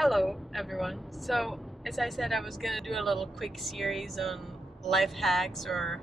Hello, everyone. So, as I said, I was gonna do a little quick series on life hacks or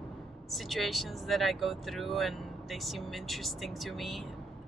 situations that I go through and they seem interesting to me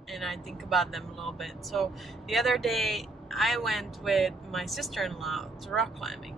and I think about them a little bit. So, the other day I went with my sister in law to rock climbing.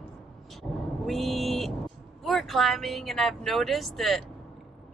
We were climbing, and I've noticed that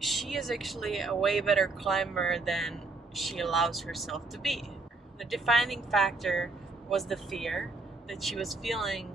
she is actually a way better climber than she allows herself to be. The defining factor was the fear that she was feeling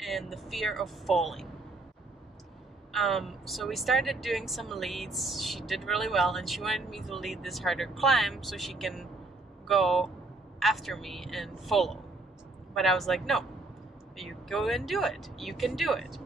and the fear of falling. Um, so we started doing some leads. She did really well, and she wanted me to lead this harder climb so she can go after me and follow. But I was like, no, you go and do it. You can do it.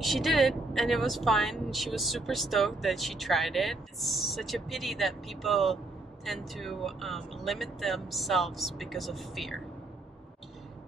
She did it, and it was fine. She was super stoked that she tried it. It's such a pity that people tend to um, limit themselves because of fear.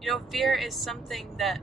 You know, fear is something that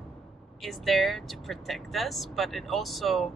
is there to protect us, but it also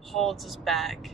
holds us back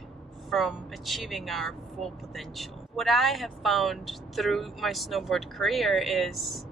from achieving our full potential. What I have found through my snowboard career is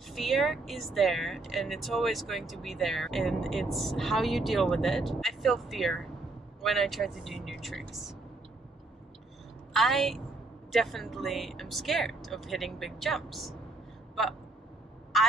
fear is there and it's always going to be there, and it's how you deal with it. I feel fear when I try to do new tricks. I definitely am scared of hitting big jumps, but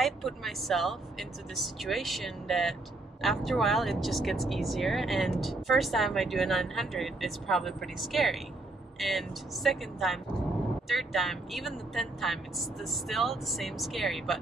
I put myself into the situation that after a while it just gets easier and first time I do a 900 it's probably pretty scary and second time third time even the 10th time it's still the same scary but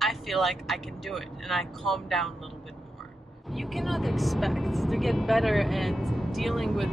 I feel like I can do it and I calm down a little bit more. You cannot expect to get better at dealing with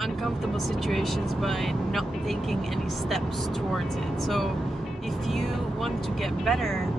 uncomfortable situations by not taking any steps towards it. So if you want to get better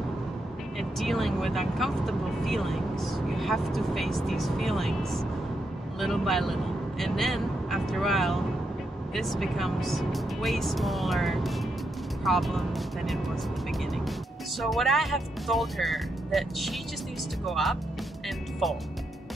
at dealing with uncomfortable feelings, you have to face these feelings little by little. And then, after a while, this becomes way smaller problem than it was at the beginning. So what I have told her that she just needs to go up and fall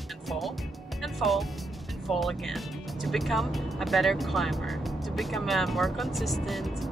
and fall and fall and fall again to become a better climber, to become a more consistent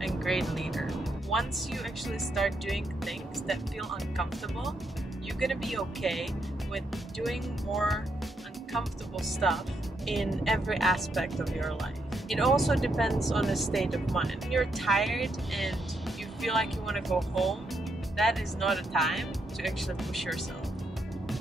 and great leader once you actually start doing things that feel uncomfortable, you're gonna be okay with doing more uncomfortable stuff in every aspect of your life. It also depends on the state of mind. You're tired and you feel like you want to go home, that is not a time to actually push yourself.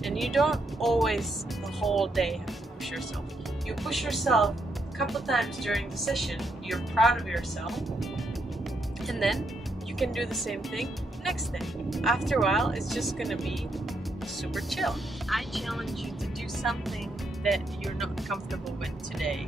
And you don't always the whole day have to push yourself. You push yourself a couple times during the session, you're proud of yourself, and then can do the same thing next day. After a while, it's just gonna be super chill. I challenge you to do something that you're not comfortable with today.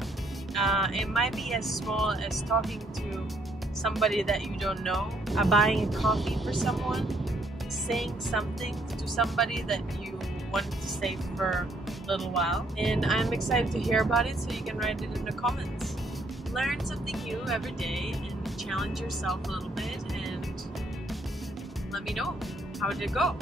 Uh, it might be as small as talking to somebody that you don't know, uh, buying a coffee for someone, saying something to somebody that you wanted to say for a little while. And I'm excited to hear about it, so you can write it in the comments. Learn something new every day and challenge yourself a little bit let me know how did it go.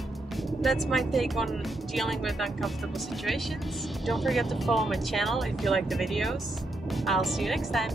That's my take on dealing with uncomfortable situations. Don't forget to follow my channel if you like the videos. I'll see you next time.